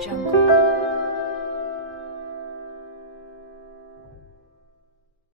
jungle.